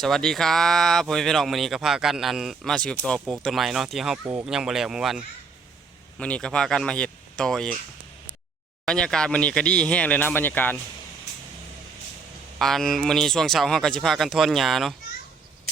สวัสดีครับผมพี่น้องมื้อนี้ก็พากันอันมาสืบต่อปลูกต้นไม้เนาะที่เฮาปลูกยังบ่แล้วเมื่อวันมื้อนี้ก็พากันมาเฮ็ดต่ออีก บรรยากาศมื้อนี้ก็ดีแห้งเลยนะบรรยากาศอันมื้อนี้ช่วงเช้าเฮาก็สิพากันถอนหญ้าเนาะ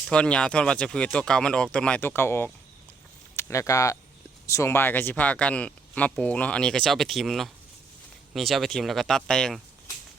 ถอนหญ้าถอนวัชพืชตัวเก่ามันออกต้นไม้ตัวเก่าออก แล้วก็ช่วงบ่ายก็สิพากันมาปลูกเนาะอันนี้ก็จะเอาไปถิมเนาะนี่จะเอาไปถิมแล้วก็ตัดแตง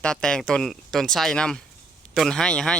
ตัดแตงต้นต้นไส้นํต้นให้ให้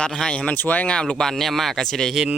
ตัดให้ให้มันสวยงามลูกบานเนี่ยมากก็สิได้เห็น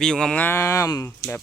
วิวงามๆแบบ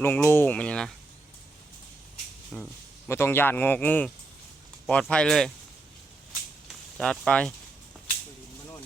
โล่งๆแบบนี้นะมบ่ต้องย่านงอกงูปลอดภัยเลยจัดไป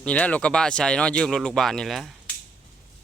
นี่แหละรถกระบะใช้เนาะยืมรถลูกบานนี่แหละ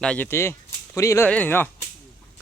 ได้อยู่ติผู้ดีเลยเด้นี่เนาะ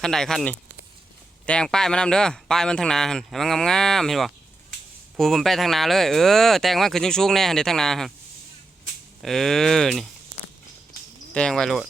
คันใดคันนี่แต่งป้ายมานำเด้อป้ายมันทางนาหันให้มันงามๆเห็นบ่ผู้ผมไปทางนาเลยเออแต่งมันขึ้นสูงๆแน่เดี๋ยวทางนาหัน เออ นี่แตงไว้โลด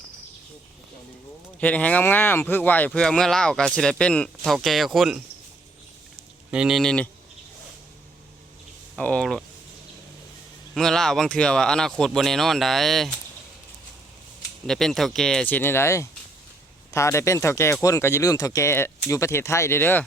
เห็ดแห้งงามๆพึกไว้เพื่อเมื่อเล่าวก็สิได้เป็นเท่าแก่คุณนี่นี่นี่นี่เอาออกโลดเมื่อเล่าบางเทื่อว่าอนาคตบนแน่นอนได้ได้เป็นเท่าแก่สินี่ได้ถ้าได้เป็นเท่าแก่คนก็อย่าลืมเท่าแก่อยู่ประเทศไทยเด้อเด้อ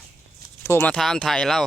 โทรมาถามไทยเรา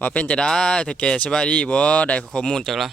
ว่าเป็นจะได้เท่าแก่สบายดีบ่ได้ข้อมูลจากเรา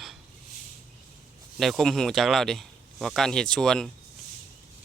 ได้คมหูจากเราดิว่าการเหตุชวน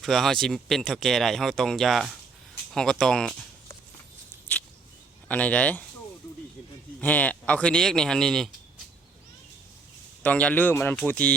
เพื่อเฮาสิเป็นเท่าแก่ได้เฮาต้องอย่าเฮาก็ต้องอันไหนได้แห่เอาคืนอีกนี่หันนี่นี่ต้องอย่าลืมอันผู้ที่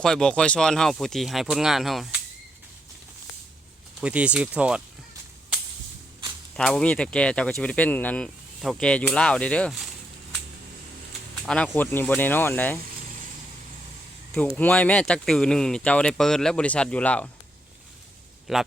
ค่อยบอกค่อยสอนเฮาผู้ที่ให้ผลงานเฮาผู้ที่สืบทอดถ้าบ่มีเท่าแก่เจ้าก็สิบ่ได้เป็นนั้นเท่าแก่อยู่ลาวเด้อเด้ออนาคตนี่บ่แน่นอนได้ ถูกหวยแม่จักตื่นหนึ่งนี่เจ้าได้เปิดแล้วบริษัทอยู่แล้วหลับ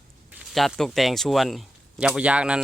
จัดตกแต่งส่วนยากบ่อยากนั้น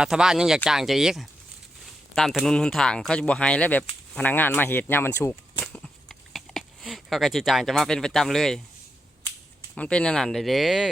รัฐบาลยังอยากจ้างจะอีก ตามถนนหนทางเขาจะบ่ให้แล้วแบบพนักงานมาเหตุยามมันสุก เขาก็จะจ้างจะมาเป็นประจำเลย มันเป็นอันนั่นเด้อเด้อ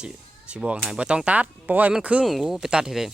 สิสิบอกให้บ่ต้องตัดปล่อยมันครึ่งกูไปตัดให้เด่น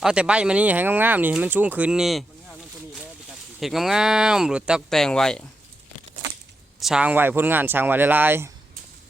เอาแต่ใบมันนี่ให้งามๆนี่ให้มันสูงขึ้นนี่เห็ดงามๆหรือตกแต่งไว้ ช้างไว้ผลงานช้างไว้ลาย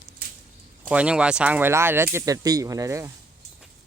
ๆคอยยังว่าช้างไว้ลายแล้วเจ็ดแปดปีคนใดเด้อ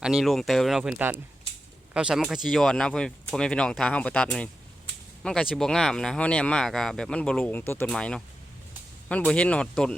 อันนี้ลวงเติมแล้วเนะพิ่นตัดเขาใส่มันกระชิยอนนะพ่อพ่อแม่พี่น้องทางเฮาบ่ตัดนี่มันก็สิบ่งามนะเฮาแนมมากอะแบบมันบ่โลงตัวต้นไม้เนาะมันบ่เห็นหอดต้น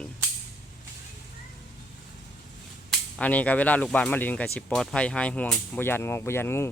อันนี้ก็เวลาลูกบ้านมาเลินก็สิปลอดภัยหายห่วงบ่ยันงอกบ่ยันงู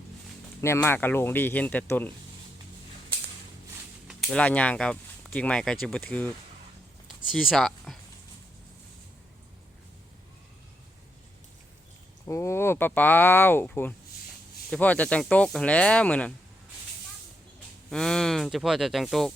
แนมมากก็โลงดีเห็นแต่ต้นเวลาย่างกับกิ่งไม้ก็สิบ่ถือ ศีรษะ โอ้ป้าเป้าพูนเจ้าพ่อจะจังโตกแล้วมือนั่นอืมเจ้าพ่อจะจังโตก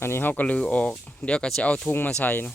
อันนี้เขาก็ลือออก เดี๋ยวก็จะเอาทุ่งมาใส่เนาะ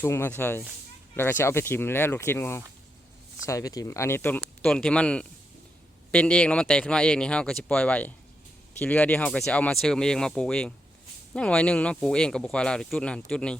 ทุ่งมาใส่ แล้วก็จะเอาไปถิ่มแล้วรถเข็นของเขาใส่ไปถิ่ม อันนี้ต้นต้นที่มันเป็นเองเนาะมันแตกขึ้นมาเองนี่เขาก็จะปล่อยไว้ ที่เหลือเดี๋ยวเขาก็จะเอามาเสริมเองมาปลูกเอง ยังน้อยหนึงเนาะปลูกเองกับบุคคลลาจุดนั้นจุดนี้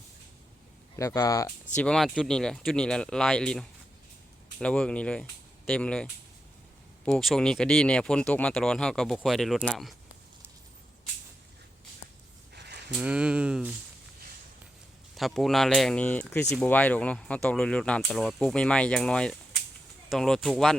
แล้วก็สิประมาณจุดนี้แหละจุดนี้แหละลายอีหลีเนาะแล้วเวิร์กนี่เลย เต็มเลยปลูกช่วงนี้ก็ดีเนี่ยพ้นตกมาตลอดเฮากับบุคคลได้รดน้ำอืมถ้าปลูกหนาแรงนี่คือสิบไหวดอกเนาะเฮาต้องรดรดน้ำตลอดปลูกใหม่ๆอย่างน้อยต้องรดทุกวัน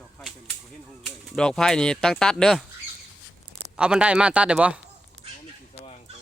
ดอกไผ่ตัวนี้ผมเห็นหงเลยดอกไผ่นี่ตั้งตัดเด้อ เอามันได้มาตัดได้บ่อ๋อมันสีสว่างเขา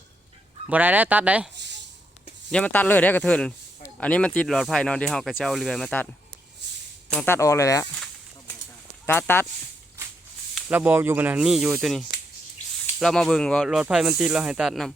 บ่ได้ได้ตัดได้เดี๋ยวมันตัดเลยได้กระเทินอันนี้มันติดหลอดไฟนาะเดี๋ยวเราก็จะเอาเลื่อยมาตัด ต้องตัดออกเลยแหละตัดตัดเราบอกอยู่มันนะมีอยู่ตัวนี้ เรามาเบิ่งว่าหลอดไฟมันติดเราให้ตัดนํ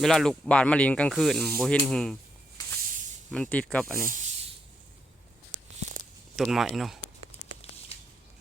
เวลาลูกบานมาเลินกลางคืนบ่เห็นหุงมันติดกับอันนี้ต้นไม้เนาะ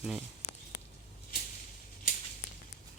นี่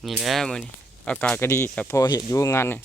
นี่แหละมือนี้อากาศก็ดีกับพอเห็ดยู่งานเนี่ย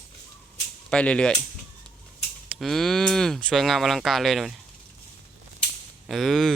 ไปเรื่อยๆอืมสวยงามอลังการเลยเลยวนี้เออ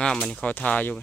งามมันเขาทาอยู่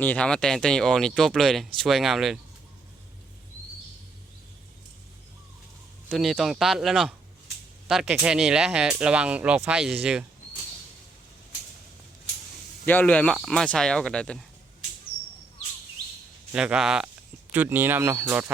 นี่ทามาแต่งตัวนี้ออกนี่จบเลยเลยสวยงามเลย ตัวนี้ต้องตัดแล้วเนาะตัดแค่แค่นี้แหละให้ระวังหลอกไฟซื่อๆเดี๋ยวเอาเลื่อยมามาใช้เอาก็ได้ตัวนี้ แล้วก็จุดนี้นํเนาะหลอดไฟ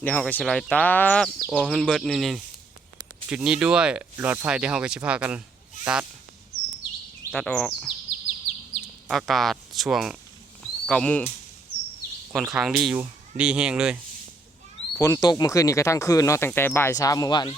เดี๋ยวเราก็สิไล่ตัดโอ้มันเบิดนี่นี่จุดนี้ด้วยหลอดไฟเดี๋ยวเราก็สิพากันตัด ตัดออก อากาศช่วงเก้ามุค่อนข้างดีอยู่ดีแห้งเลยฝนตกเมื่อคืนนี้ก็ทั้งคืนเนาะตั้งแต่บ่ายสามเมื่อวาน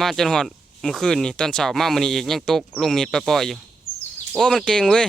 มาจนหอดเมื่อคืนนี่ตอนเช้ามามื้อนี้อีกยังตกลงมีดปล่อยอยู่ โอ้มันเก่งเว้ย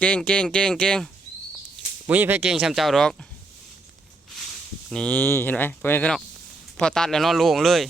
เก่งเก่งเก่งเก่งบุญไผเก่งชำเจ้าดอก นี่เห็นไหมเพื่อนพี่น้องพอตัดแล้วนอนโล่งเลย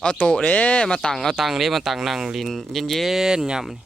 เอาโตเด้มาตั้งเอาตังเด้มาตั้งนั่งลินเย็นๆยามนี่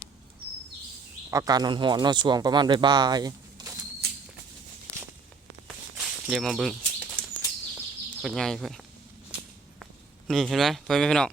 อากาศหอนๆเนนอนช่วงประมาณบ่ายเดี๋ยวมาบึงคนใหญ่เพื่อนนี่เห็นไหมเพื่อนพี่น้อง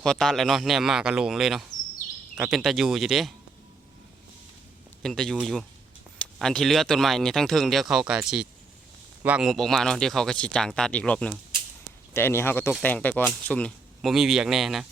พอตัดแล้วเนาะแนมมากก็โลงเลยเนาะก็เป็นตะยูอยู่เด้ เป็นตะยูอยู่ อันที่เลือต้นไม้นี่ทั้งเทิงเดี๋ยวเขาก็สิว่างงบออกมาเนาะเดี๋ยวเขาก็สิจางตัดอีกรอบหนึ่งแต่อันนี้เขาก็ตกแต่งไปก่อนซุ่มนี่บ่มีเวียกแน่นะ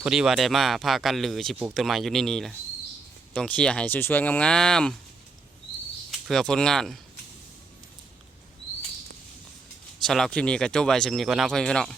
พอดีว่าได้มาพากันหรือสิปลูกต้นไม้อยู่นี่นี่แหละต้องเคลียร์ให้สวยๆงามๆเพื่อผลงานสำหรับคลิปนี้ก็จบไว้สำนี้ก่อนนะเพื่อนพี่น้อง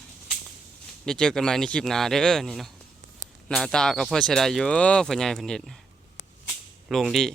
ได้เจอกันใหม่ในคลิปหน้าเด้อนี่เนาะหน้าตาก็พอใช้ได้อยู่เพิ่นใหญ่เพิ่นเฮ็ด ลงดี